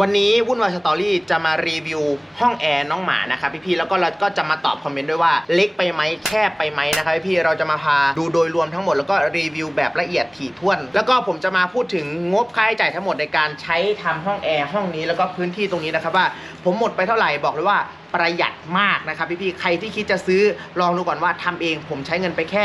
วันนี้วุ่นวายสตอรี่จะมารีวิวห้องแอร์น้องหมานะครับพี่ๆแล้วก็เราก็จะมาตอบคอมเมนต์ด้วยว่าเล็กไปไหมแคบไปไหมนะครับพี่ๆเราจะมาพาดูโดยรวมทั้งหมดแล้วก็รีวิวแบบละเอียดถี่ถ้วน แล้วก็ผมจะมาพูดถึงงบค่าใช้จ่ายทั้งหมดในการใช้ทำห้องแอร์ห้องนี้แล้วก็พื้นที่ตรงนี้นะครับว่า ผมหมดไปเท่าไหร่บอกเลยว่าประหยัดมากนะครับพี่ๆใครที่คิดจะซื้อลองดูก่อนว่าทำเอง ผมใช้เงินไปแค่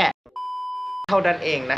เท่านั้นเองนะ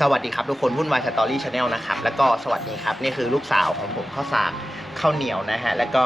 สวัสดีครับทุกคนวุ่นวายสตอรี่ชาแนลนะครับแล้วก็สวัสดีครับนี่คือลูกสาวของผมข้าวสาก ข้าวเหนียวนะฮะแล้วก็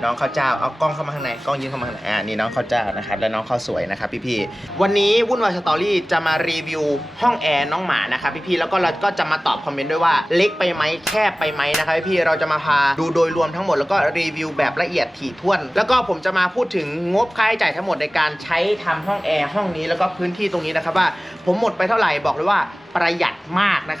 น้องข้าวเจ้าเอากล้องเข้ามาข้างในกล้องยืนเข้ามาข้างในอ่านี่น้องข้าวเจ้านะครับและน้องข้าวสวยนะครับพี่ๆวันนี้วุ่นวายสตอรี่จะมารีวิวห้องแอร์น้องหมานะครับพี่ๆแล้วก็เราก็จะมาตอบคอมเมนต์ด้วยว่าเล็กไปไหมแคบไปไหมนะครับพี่ๆเราจะมาพาดูโดยรวมทั้งหมดแล้วก็รีวิวแบบละเอียดถี่ถ้วน แล้วก็ผมจะมาพูดถึงงบค่าใช้จ่ายทั้งหมดในการใช้ทำห้องแอร์ห้องนี้แล้วก็พื้นที่ตรงนี้นะครับว่า ผมหมดไปเท่าไหร่บอกเลยว่าประหยัดมากนะค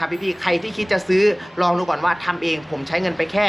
รับพี่ๆใครที่คิดจะซื้อลองดูก่อนว่าทำเองผมใช้เงินไปแค่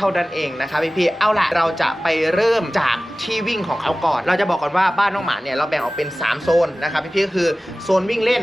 เท่านั้นเองนะคะพี่พี่ๆเอาล่ะเราจะไปเริ่มจากที่วิ่งของเขาก่อน เราจะบอกก่อนว่าบ้านน้องหมาเนี่ยเราแบ่งออกเป็น 3 โซนนะครับพี่พี่ๆก็คือโซนวิ่งเล่น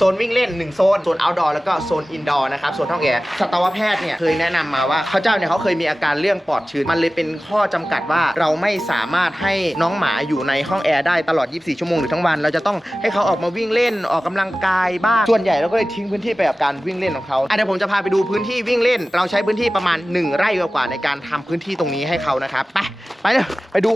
โซนวิ่งเล่น1โซนโซน outdoor แล้วก็โซน indoor นะครับโซนห้องแอร์สัตวแพทย์เนี่ยเคยแนะนำมาว่าเขาเจ้าเนี่ยเขาเคยมีอาการเรื่องปอดชื้นมันเลยเป็นข้อจำกัดว่าเราไม่สามารถให้น้องหมาอยู่ในห้องแอร์ได้ตลอด 24 ชั่วโมงหรือทั้งวัน เราจะต้องให้เขาออกมาวิ่งเล่นออกกำลังกายบ้างส่วนใหญ่เราก็เลยทิ้งพื้นที่ไปกับการวิ่งเล่นของเขาอะเดี๋ยวผมจะพาไปดูพื้นที่วิ่งเล่น เราใช้พื้นที่ประมาณ 1 ไร่กว่าในการทำพื้นที่ตรงนี้ให้เขานะครับไปไปเลยไปดู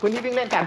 พื้นที่วิ่งเล่นกัน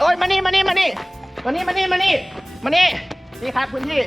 โอ้ยมานี่มานี่มานี่มานี่มานี่มานี่มานี่นี่ครับพื้นที่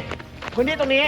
พื้นที่ตรงนี้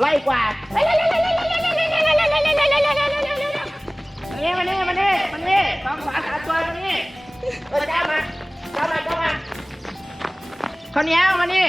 ไล่กว่ามานี่มานี่มานี่มานี่สองสาขาตัวมานี่เออจ้ามาจ้ามาจ้ามาข้าวเหนียวมานี่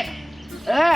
เออ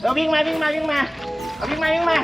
เออวิ่งมาวิ่งมาวิ่งมาเอาวิ่งมาวิ่งมา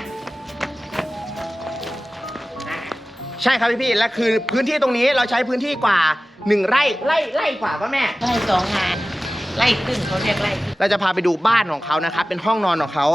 ใช่ครับพี่พี่และคือพื้นที่ตรงนี้เราใช้พื้นที่กว่า 1ไร่ไร่ไร่กว่าป่ะแม่ ไล่สองงาน ไล่ครึ่งเขาเรียกไล่ครึ่งเราจะพาไปดูบ้านของเขานะครับ เป็นห้องนอนของเขา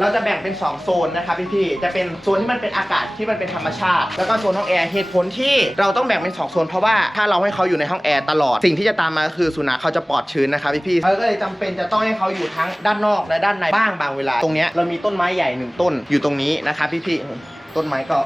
เราจะแบ่งเป็น 2 โซนนะครับพี่พี่ๆจะเป็นโซนที่มันเป็นอากาศที่มันเป็นธรรมชาติ แล้วก็โซนห้องแอร์ เหตุผลที่เราต้องแบ่งเป็น 2 โซน เพราะว่าถ้าเราให้เขาอยู่ในห้องแอร์ตลอด สิ่งที่จะตามมาก็คือสุนัขเขาจะปลอดชื้นนะครับพี่พี่ๆเราก็เลยจำเป็นจะต้องให้เขาอยู่ทั้งด้านนอกและด้านในบ้างบางเวลา ตรงเนี้ยเรามีต้นไม้ใหญ่หนึ่งต้นอยู่ตรงนี้นะครับพี่พี่ๆต้นไม้ก็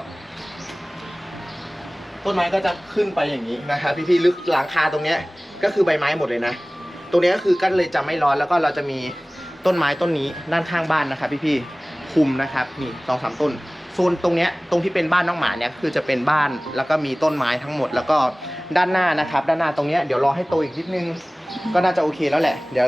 ต้นไม้ก็จะขึ้นไปอย่างนี้นะครับ พี่ๆลึกหลังคาตรงเนี้ยก็คือใบไม้หมดเลยนะ ตรงเนี้ยก็คือก็เลยจะไม่ร้อนแล้วก็เราจะมีต้นไม้ต้นนี้ด้านข้างบ้านนะครับ พี่ๆคุมนะครับนี่สองสามต้นโซนตรงเนี้ยตรงที่เป็นบ้านน้องหมาเนี่ยคือจะเป็นบ้านแล้วก็มีต้นไม้ทั้งหมด แล้วก็ด้านหน้านะครับ ด้านหน้าตรงเนี้ยเดี๋ยวรอให้โตอีกนิดนึง ก็น่าจะโอเคแล้วแหละ เดี๋ยว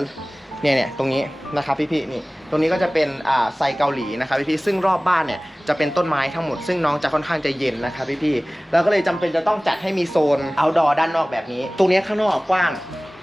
เนี่ยเนี่ยตรงนี้นะครับ พี่ๆนี่ รงนี้ก็จะเป็นอ่าไซเกาหลีนะครับพี่ๆซึ่งรอบบ้านเนี่ยจะเป็นต้นไม้ทั้งหมด ซึ่งน้องจะค่อนข้างจะเย็นนะครับพี่ๆแล้วก็เลยจำเป็นจะต้องจัดให้มีโซน outdoor ด้านนอกแบบนี้ ตรงนี้ข้างนอกกว้าง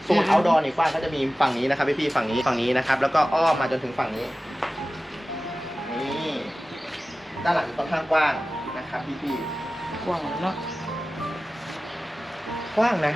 โซน outdoor นี่กว้างก็จะมีฝั่งนี้นะครับพี่ๆฝั่งนี้ฝั่งนี้นะครับแล้วก็อ้อมมาจนถึงฝั่งนี้นี่ด้านหลังค่อนข้างกว้างนะครับพี่ๆ กว้างเนาะกว้างนะ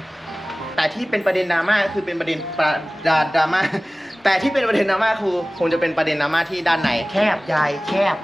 แต่ที่เป็นประเด็นดราม่าก็คือเป็นประเด็นประดาดราม่า แต่ที่เป็นประเด็นดราม่าคือคงจะเป็นประเด็นดราม่าที่ด้านในแคบยายแคบ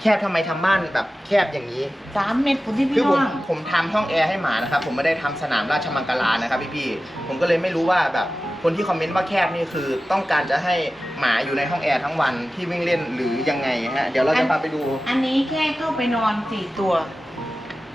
แคบทำไมทำบ้านแบบแคบอย่างนี้ สามเมตรคุณที่คืพี่อผมว่างผมทำห้องแอร์ให้หมานะครับ ผมไม่ได้ทำสนามราชมังคลานะครับพี่พี่ๆผมก็เลยไม่รู้ว่าแบบคนที่คอมเมนต์ว่าแคบนี่คือ ต้องการจะให้หมาอยู่ในห้องแอร์ทั้งวันที่วิ่งเล่นหรือยังไงฮะเดี๋ยวเราจะพาไปดู อันนี้แค่เข้าไปนอนสี่ตัว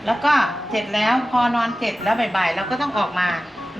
แล้วก็เสร็จแล้วพอนอนเสร็จแล้วบ่ายๆเราก็ต้องออกมา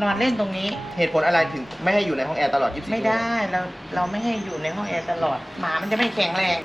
นอนเล่นตรงนี้ เหตุผลอะไรถึงไม่ให้อยู่ในห้องแอร์ตลอด 24ไม่ได้เราเราไม่ให้อยู่ในห้องแอร์ตลอด หมามันจะไม่แข็งแรง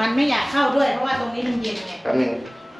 มันไม่อยากเข้าด้วย เพราะว่าตรงนี้มันเย็นไง แป๊บหนึง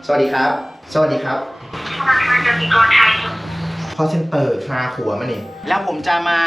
สวัสดีครับ สวัสดีครับ ธนาคารกสิกรไทย คอเซนเตอร์คาหัวมานี่แล้วผมจะมา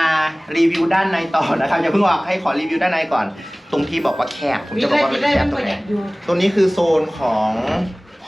รีวิวด้านในต่อนะครับอย่าเพิ่งออกให้ขอรีวิวด้านในก่อน ตรงที่บอกว่าแคบผมมีจะบได้อกว่ามีมันได้แคมับนตรก็งไหอนยากอยู่ตรงนี้คือโซนของ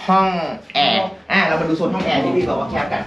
ห้องแอร์อะเรามาดูโซนห้องแอร์ที่พี่บอกว่าแคบกัน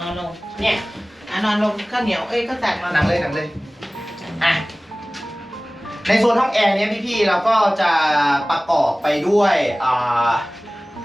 นอนลงนอนลง เนี่ยอะนอนลงข้าวเหนียว เอ้ยก็แตกมาหนังเลยหนังเลย อะ ในโซนห้องแอร์เนี้ยพี่ๆเราก็จะประกอบไปด้วยอ่า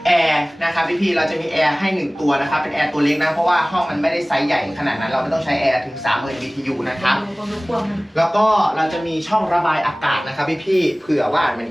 แอร์นะครับพี่ๆเราจะมีแอร์ให้หนึ่งตัวนะครับ เป็นแอร์ตัวเล็กนะ เพราะว่าห้องมันไม่ได้ไซส์ใหญ่ขนาดนั้น เราไม่ต้องใช้แอร์ถึง 30,000 BTU นะครับดูคนดูกว้างมันแล้วก็เราจะมีช่องระบายอากาศนะครับพี่พี่ๆเผื่อว่ามัน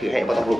ถือให้บอต้องลุก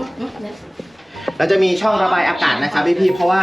เราจะมีช่องระบายอากาศนะครับพี่ๆเพราะว่า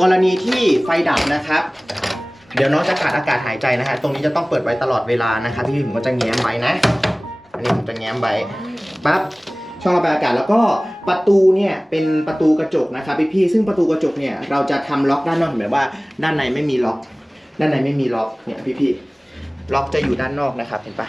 กรณีที่ไฟดับนะครับ เดี๋ยวน้องจะขาดอากาศหายใจนะฮะตรงนี้จะต้องเปิดไว้ตลอดเวลานะครับพี่ผมก็จะแง้มไว้นะ อันนี้ผมจะแง้มไว้ปั๊บช่องระบายอากาศแล้วก็ประตูเนี่ยเป็นประตูกระจกนะครับพี่ๆซึ่งประตูกระจกเนี่ยเราจะทำล็อกด้านนอกเห็นไหมว่า ด้านในไม่มีล็อก ด้านในไม่มีล็อกเนี่ยพี่ๆล็อกจะอยู่ด้านนอกนะครับ เห็นปะ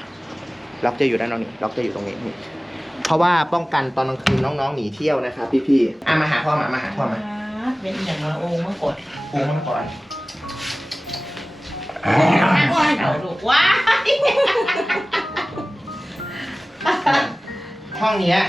ล็อกจะอยู่ด้านนอกนี่ล็อกจะอยู่ตรงนี้นี่เพราะว่าป้องกันตอนกลางคืนน้องๆหนีเที่ยวนะครับพี่ๆอะมาหาพ่อมามาหาพ่อมา เป็นอย่างละโองมากดปูมันก่อนเอาลูกว้ายห้องเนี้ย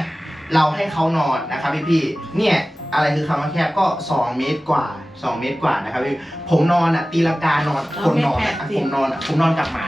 เราให้เขานอนนะครับพี่พี่ๆเนี่ยอะไรคือคำว่าแคบก็ 2 เมตรกว่า 2 เมตรกว่านะครับพี่ผมนอนอะตีลังกานอนคนนอนอะผมนอนอะผมนอนกับหมา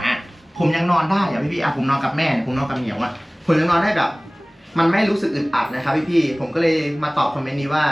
ผมยังนอนได้อะพี่พี่ๆอะผมนอนกับแม่เนี่ยผมนอนกับเหมียวอะผมยังนอนได้แบบ มันไม่รู้สึกอึดอัดนะครับพี่พี่ๆผมก็เลยมาตอบคอมเมนต์นี้ว่า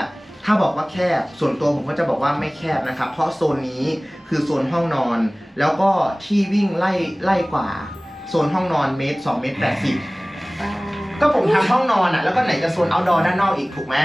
ถ้าบอกว่าแคบส่วนตัวผมก็จะบอกว่าไม่แคบนะครับ เพราะโซนนี้คือโซนห้องนอน แล้วก็ที่วิ่งไล่ไล่กว่า โซนห้องนอนเมตร2เมตร80ก็ผมทำห้องนอนอะแล้วก็ไหนจะโซน outdoor ด้านนอกอีกถูกไหม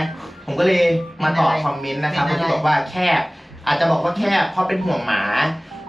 ผมก็เลยมาตอบคอมเมนต์นะครับที่บอกว่าแคบ อาจจะบอกว่าแคบเพราะเป็นห่วงหมา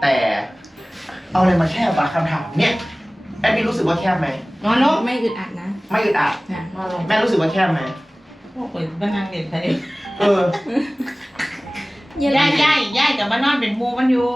แต่เอาอะไรมาแคบวะคำถามเนี่ยแอดมินรู้สึกว่าแคบไหมนอนลงไม่อึดอัดนะ ไม่อึดอัดนะนอนลงแม่รู้สึกว่าแคบไหมพวกคนบ้านนางเด็ดไทย เออย่ายย่ายย่ายแต่บ้านนอนเป็นหมูมันอยู่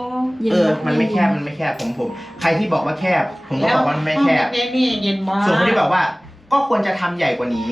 เออ มันไม่แคบ มันไม่แคบ ผมผม ใครที่บอกว่าแคบ ผมก็บอกว่ามันไม่แคบ ห้องเย็นนี่เย็นมากส่วนคนที่บอกว่า ก็ควรจะทำใหญ่กว่านี้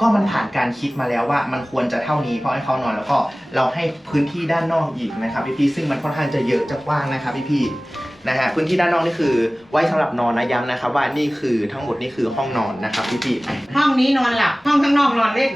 ก็มันผ่านการคิดมาแล้วว่า มันควรจะเท่านี้เพราะให้เขานอนแล้วก็เราให้พื้นที่ด้านนอกอีกนะครับพี่ๆซึ่งมันค่อนข้างจะเยอะจะกว้างนะครับพี่ๆนะฮะพื้นที่ด้านนอกนี่คือไว้สำหรับนอนนะย้ำนะครับ ว่านี่คือทั้งหมดนี่คือห้องนอนนะครับพี่ๆห้องนี้นอนหลับ ห้องข้างนอกนอนเล่น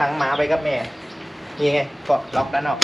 ค้างม้าไปกับแม่นี่ไงก็ล็อกด้านนอก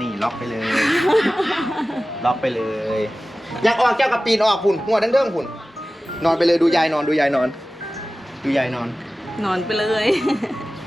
นี่ล็อกไปเลย ล็อกไปเลย อยากออกเจ้ากับปีนออกหุ่นหัวเด้งๆหุ่น นอนไปเลยดูยายนอนดูยายนอน ดูยายนอน นอนไปเลย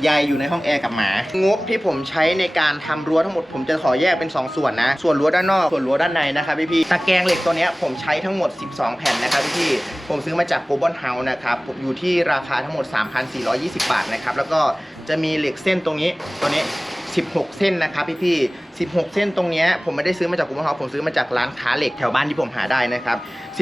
ยายอยู่ในห้องแอร์กับหมา งบที่ผมใช้ในการทำรั้วทั้งหมดผมจะขอแยกเป็น 2 ส่วนนะ ส่วนรั้วด้านนอกส่วนรั้วด้านในนะครับพี่พี่ๆตะแกรงเหล็กตัวเนี้ยผมใช้ทั้งหมด 12 แผ่นนะครับพี่พี่ๆผมซื้อมาจากโกลบอลเฮาส์นะครับผมอยู่ที่ราคาทั้งหมด 3,420 บาทนะครับแล้วก็ จะมีเหล็กเส้นตรงนี้ตัวนี้ 16 เส้นนะครับพี่พี่16 เส้นตรงนี้ผมไม่ได้ซื้อมาจากกลุ่มเฮาผมซื้อมาจากร้านค้าเหล็กแถวบ้านที่ผมหาได้นะครับ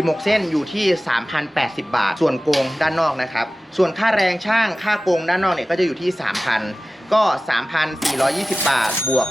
16 เส้นอยู่ที่ 3,080 บาท ส่วนโกงด้านนอกนะครับ ส่วนค่าแรงช่างค่าโกงด้านนอกเนี่ยก็จะอยู่ที่ 3,000 ก็ 3,420 บาท บวก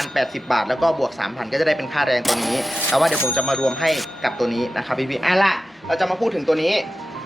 3,080 บาท แล้วก็บวก 3,000 ก็จะได้เป็นค่าแรงตัวนี้ แต่ว่าเดี๋ยวผมจะมารวมให้กับตัวนี้นะครับพี่พี่อะละเราจะมาพูดถึงตัวนี้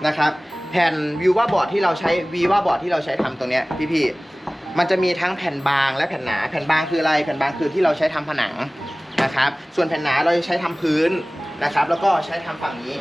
นะครับแผ่นวิวว่าบอร์ดที่เราใช้วีว่าบอร์ดที่เราใช้ทำตรงเนี้ยพี่พี่ๆ มันจะมีทั้งแผ่นบางและแผ่นหนา แผ่นบางคืออะไร แผ่นบางคือที่เราใช้ทำผนังนะครับ ส่วนแผ่นหนาเราจะใช้ทำพื้นนะครับ แล้วก็ใช้ทำฝั่งนี้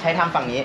ใช้ทำฝั่งนี้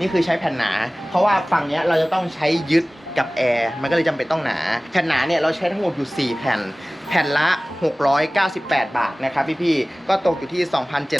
นี่คือใช้แผ่นหนา เพราะว่าฝั่งนี้เราจะต้องใช้ยึดกับแอร์ มันก็เลยจำเป็นต้องหนา แผ่นหนาเนี่ยเราใช้ทั้งหมดอยู่ 4 แผ่น แผ่นละ 698 บาทนะครับพี่ๆก็ตกอยู่ที่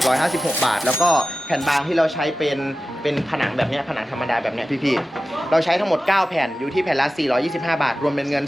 2,756 บาท แล้วก็แผ่นบางที่เราใช้เป็นเป็นผนังแบบนี้ผนังธรรมดาแบบนี้พี่ๆเราใช้ทั้งหมด 9 แผ่นอยู่ที่แผ่นละ 425 บาท รวมเป็นเงิน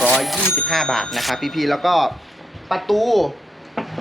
3,225 บาทนะครับพี่ๆแล้วก็ประตู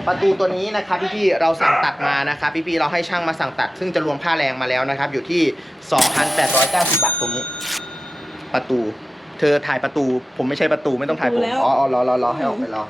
ประตูตัวนี้นะครับพี่ๆเราสั่งตัดมานะครับพี่ๆเราให้ช่างมาสั่งตัด ซึ่งจะรวมค่าแรงมาแล้วนะครับ อยู่ที่ 2,890 บาทตรงนี้ ประตู เธอถ่ายประตู ผมไม่ใช่ประตูไม่ต้องถ่ายผมดูแล้วอ๋ออ๋อรอรอรอให้ออกไปรอ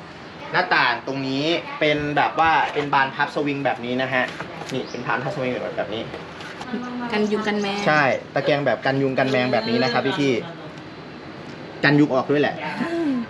หน้าต่างตรงนี้เป็นแบบว่าเป็นบานพับสวิงแบบนี้นะฮะ นี่เป็นบานพับสวิงแบบนี้ กันยุงกันแมงใช่ ตะแกรงแบบกันยุงกันแมงแบบนี้นะครับพี่ๆกันยุงออกด้วยแหละ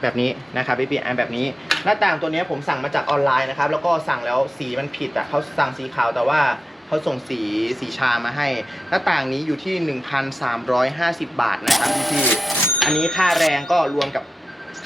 แบบนี้นะครับพี่ๆอันแบบนี้ หน้าต่างตัวเนี้ยผมสั่งมาจากออนไลน์นะครับ แล้วก็สั่งแล้วสีมันผิดอะเขาสั่งสีขาวแต่ว่า เขาส่งสีสีชามาให้ หน้าต่างนี้อยู่ที่ 1,350 บาทนะครับพี่ๆอันนี้ค่าแรงก็รวมกับ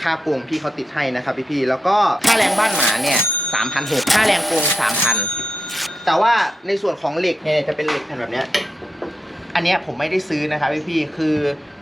ค่าโกงพี่เขาติดให้นะครับพี่ๆแล้วก็ค่าแรงบ้านหมาเนี่ย3,600ค่าแรงโกง3,000 แต่ว่าในส่วนของเหล็กเนี่ยจะเป็นเหล็กแผ่นแบบเนี้ยอันเนี้ยผมไม่ได้ซื้อนะครับพี่ๆคือ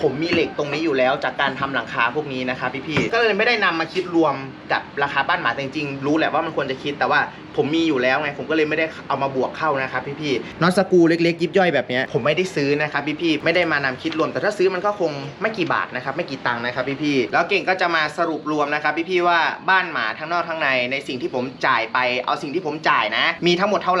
ผมมีเหล็กตรงนี้อยู่แล้วจากการทำหลังคาพวกนี้นะครับพี่ๆก็เลยไม่ได้นำมาคิดรวมกับราคาบ้านหมาจริงๆ รู้แหละว่ามันควรจะคิดแต่ว่า ผมมีอยู่แล้วไงผมก็เลยไม่ได้เอามาบวกเข้านะครับพี่ๆน็อตสกูเล็กๆ ยิบย่อยแบบนี้ผมไม่ได้ซื้อนะครับพี่ๆไม่ได้มานำคิดรวม แต่ถ้าซื้อมันก็คงไม่กี่บาทนะครับไม่กี่ตังค์นะครับพี่ๆแล้วเก่งก็จะมาสรุปรวมนะครับพี่ๆว่าบ้านหมาทั้งนอกทั้งในในสิ่งที่ผมจ่ายไปเอาสิ่งที่ผมจ่ายนะ มีทั้งหมดเท่าไ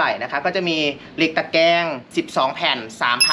หร่นะครับก็จะมีเหล็กตะแกรง 12 แผ่น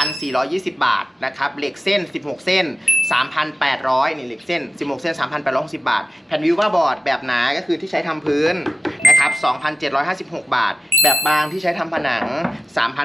3,420 บาทนะครับเหล็กเส้น 16 เส้น3,800นี่เหล็กเส้น 16 เส้น 3,860 บาท แผ่นวิวว่าบอร์ดแบบหนาก็คือที่ใช้ทำพื้นนะครับ 2,756 บาท แบบบางที่ใช้ทำผนัง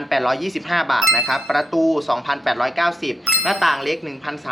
3,825 บาทนะครับ ประตู 2,890 หน้าต่างเล็ก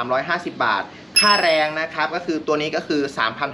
1,350 บาท ค่าแรงนะครับก็คือตัวนี้ก็คือ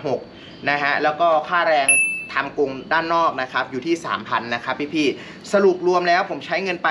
3,600นะฮะ แล้วก็ค่าแรง ทำกรงด้านนอกนะครับอยู่ที่ 3,000นะครับพี่ๆสรุปรวมแล้วผมใช้เงินไป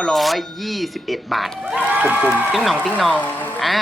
23,921 บาทกลุ่มๆ ติ้งหนองติ้งหนองอ่า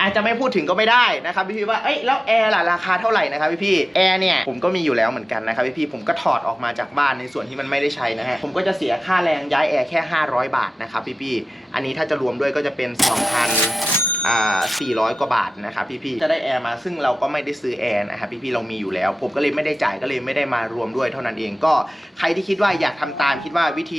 อาจจะไม่พูดถึงก็ไม่ได้นะครับพี่พี่ว่า เอ้ยแล้วแอร์ล่ะราคาเท่าไหร่นะครับพี่พี่แอร์เนี่ยผมก็มีอยู่แล้วเหมือนกันนะครับพี่พี่ผมก็ถอดออกมาจากบ้านในส่วนที่มันไม่ได้ใช้นะฮะผมก็จะเสียค่าแรงย้ายแอร์แค่ 500 บาทนะครับพี่พี่อันนี้ถ้าจะรวมด้วยก็จะเป็น 2,000 อ่า400 กว่าบาทนะครับพี่ๆ จะได้แอร์มาซึ่งเราก็ไม่ได้ซื้อแอร์นะครับพี่พี่ๆ เรามีอยู่แล้ว ผมก็เลยไม่ได้จ่ายก็เลยไม่ได้มารวมด้วยเท่านั้นเองก็ใครที่คิดว่าอยากทำตามคิดว่าวิธี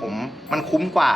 ผมมันคุ้มกว่า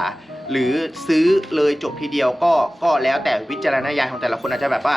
หรือซื้อเลยจบทีเดียวก็ก็แล้วแต่วิจารณญาณของแต่ละคนอาจจะแบบว่า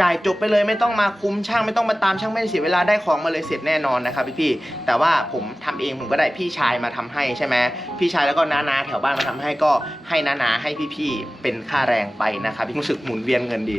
จ่ายจบไปเลยไม่ต้องมาคุ้มช่างไม่ต้องมาตามช่างไม่เสียเวลาได้ของมาเลยเสร็จแน่นอนนะครับพี่พี่ๆแต่ว่าผมทำเองผมก็ได้พี่ชายมาทำให้ใช่ไหมพี่ชายแล้วก็น้านาๆแถวบ้านมาทำให้ก็ให้น้านาๆให้พี่พี่ๆเป็นค่าแรงไปนะครับรู้สึกหมุนเวียนเงินดี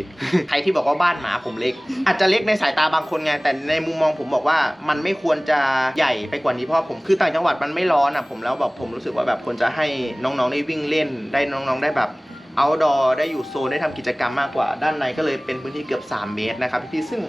ใครที่บอกว่าบ้านหมาผมเล็ก อาจจะเล็กในสายตาบางคนไงแต่ในมุมมองผมบอกว่ามันไม่ควรจะใหญ่ไปกว่านี้เพราะผมคือต่างจังหวัดมันไม่ร้อนอะผมแล้วแบบผมรู้สึกว่าแบบควรจะให้น้องๆได้วิ่งเล่นได้น้องๆได้แบบ outdoor ได้อยู่โซนได้ทำกิจกรรมมากกว่า ด้านในก็เลยเป็นพื้นที่เกือบ 3 เมตรนะครับพี่ๆซึ่ง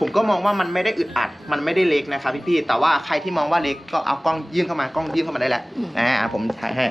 ผมก็มองว่ามันไม่ได้อึดอัด มันไม่ได้เล็กนะครับพี่ๆแต่ว่าใครที่มองว่าเล็กก็เอากล้องยื่นเข้ามากล้องยื่นเข้ามาได้แหละอืมอ่าผมถ่ายให้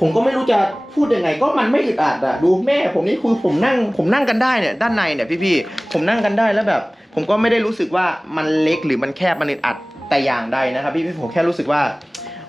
ผมก็ไม่รู้จะพูดยังไงก็มันไม่อึดอัดอะดูแม่ผมนี่คือผมนั่งผมนั่งกันได้เนี่ยด้านในเนี่ยพี่ๆผมนั่งกันได้แล้วแบบ ผมก็ไม่ได้รู้สึกว่ามันเล็กหรือมันแคบมันอึดอัด แต่อย่างใดนะครับพี่พี่ผมแค่รู้สึกว่า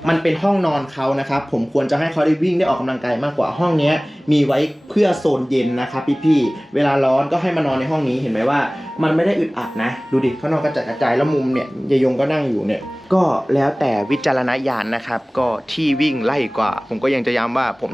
มันเป็นห้องนอนเขานะครับ ผมควรจะให้เขาได้วิ่งได้ออกกำลังกายมากกว่าห้องเนี้ยมีไว้เพื่อโซนเย็นนะครับพี่ๆเวลาร้อนก็ให้มานอนในห้องนี้เห็นไหมว่า มันไม่ได้อึดอัดนะ ดูดิเขานอนกระจัดกระจายแล้วมุมเนี่ยยายยงก็นั่งอยู่เนี่ย ก็แล้วแต่วิจารณญาณนะครับ ก็ที่วิ่งไล่กว่า ผมก็ยังจะย้ำว่าผม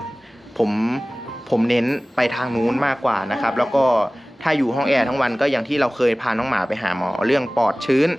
ผมผมเน้นไปทางนู้นมากกว่านะครับ แล้วก็ถ้าอยู่ห้องแอร์ทั้งวันก็อย่างที่เราเคยพาน้องหมาไปหาหมอเรื่องปอดชื้น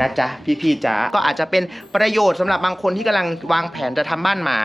นะจ๊ะพี่ๆจ๋าก็อาจจะเป็นประโยชน์สำหรับบางคนที่กำลังวางแผนจะทำบ้านหมา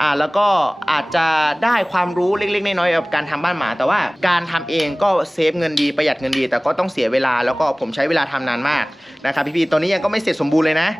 อ่าแล้วก็อาจจะได้ความรู้เล็กๆน้อยๆกับการทำบ้านหมา แต่ว่าการทำเองก็เซฟเงินดีประหยัดเงินดี แต่ก็ต้องเสียเวลาแล้วก็ผมใช้เวลาทำนานมากนะครับพี่ๆตอนนี้ยังก็ไม่เสร็จสมบูรณ์เลยนะ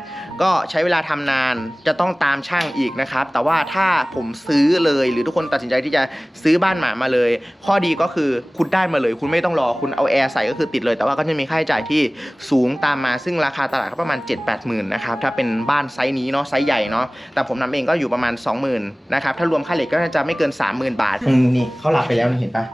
ก็ใช้เวลาทำนานจะต้องตามช่างอีกนะครับ แต่ว่าถ้าผมซื้อเลยหรือทุกคนตัดสินใจที่จะซื้อบ้านหมามาเลย ข้อดีก็คือคุณได้มาเลย คุณไม่ต้องรอคุณเอาแอร์ใส่ก็คือติดเลย แต่ว่าก็จะมีค่าใช้จ่ายที่สูงตามมาซึ่งราคาตลาดก็ประมาณ 7 8 0 0 0 0นะครับถ้าเป็นบ้านไซส์นี้เนาะไซส์ใหญ่เนาะแต่ผมทำเองก็อยู่ประมาณ 20,000นะครับถ้ารวมค่าเหล็กก็น่าจะไม่เกิน 30,000 บาทนี่เขาหลับไปแล้วนี่เห็นปะ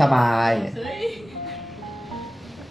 สบาย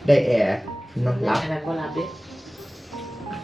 ได้แอร์เนอะรับอะไรก็รับดิ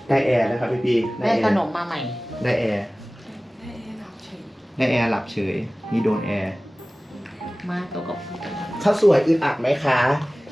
ได้แอร์นะครับพี่พี่ๆได้แอร์ขนมมาใหม่ ได้แอร์ได้แอร์หลับเฉยนี่โดนแอร์มาตัวกับข้าวสวยอึดอัดไหมคะ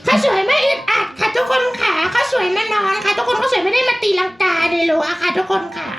ข้าวสวยไม่อึดอัดค่ะทุกคนค่ะข้าวสวยแน่นอนค่ะ ทุกคนข้าวสวยไม่ได้มาตีลังกาเลยหรอกค่ะทุกคนค่ะ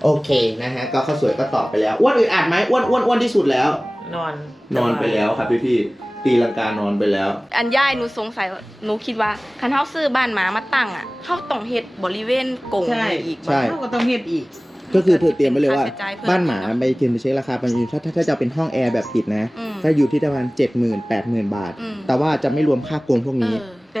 โอเคนะฮะ ก็ข้าวสวยก็ตอบไปแล้วอ้วนอึดอัดไหมอ้วนอ้วนอ้วนที่สุดแล้ว นอนนอนไปแล้วครับพี่พี่ๆตีลังกานอนไปแล้ว อันย่ายหนูสงสัยว่าหนูคิดว่าคันเฮาซื้อบ้านหมามาตั้งอะเฮาต้องเฮ็ดบริเวณกรงใช่ อีกใช่ เขาก็ต้องเฮ็ดอีก ก็คือเธอเตรียมไว้เลยว่าค่าใช้จ่ายเพิ่มบ้านหมาไปเตรียมไปเช็คราคาไปอยู่ถ้าถ้าถ้าจะเป็นห้องแอร์แบบปิดนะอืมถ้าอยู่ที่ประมาณเจ็ดหมื่นแปดหมื่นบาทอืมแต่ว่าจะไม่รวมค่าโกงพวกเอนี้อแต่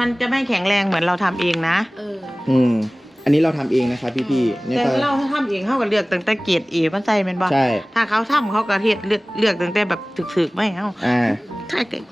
มันจะไม่แข็งแรงเหมือนเราทำเองนะเอออืมอันนี้เราทำเองนะครับพี่พี่ๆเนี่ยแต่ก็เราทำเองเขาก็เลือกตั้งแต่เกรดเอมันใส่เป็นบ่ใช่ถ้าเขาทำเขาก็เฮ็ดเลือกเลือกตั้งแต่แบบถึกๆไม่เอาอ่าถ้าเกิด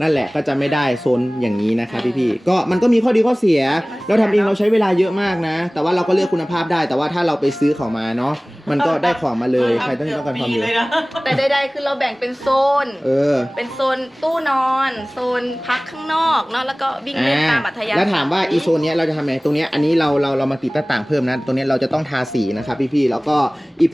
นั่นแหละก็จะไม่ได้โซนอย่างนี้นะครับพี่ๆก็มันก็มีข้อดีข้อเสีย เราทำเองเราใช้เวลาเยอะมากนะ แต่ว่าเราก็เลือกคุณภาพได้ แต่ว่าถ้าเราไปซื้อเขามาเนาะมันก็ได้ของมาเลยใครต้องต้องการความปีเร็วเลยนะแต่ใดๆคือเราแบ่งเป็นโซน เออ เป็นโซนตู้นอน โซนพักข้างนอกเนาะแล้วก็วิ่งเล่นตามอัธยาศัยแล้วถามว่าอีโซนเนี้ยเราจะทำไงตรงเนี้ยอันนี้เราเราเรามาติดหน้าต่างเพิ่มนะตรงเนี้ยเราจะต้องทาสีนะครับพี่ๆแล้วก็อี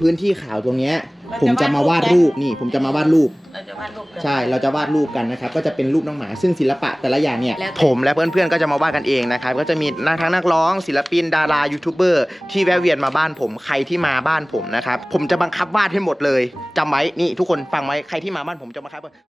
พื้นที่ขาวตรงเนี้ย ผมจะมาวาดรูปนี่ ผมจะมาวาดรูป เราจะวาดรูปกันใช่ เราจะวาดรูปกันนะครับ ก็จะเป็นรูปน้องหมา ซึ่งศิลปะแต่ละอย่างเนี่ยแล้วแต่ผมและเพื่อนๆ ก็จะมาวาดกันเองนะครับ ก็จะมีนักทั้งนักร้อง ศิลปิน ดารายูทูบเบอร์ที่แวะเวียนมาบ้านผม ใครที่มาบ้านผมนะครับ ผมจะบังคับวาดให้หมดเลยจำไว้ นี่ทุกคนฟังไว้ ใครที่มาบ้านผมจะบังคับ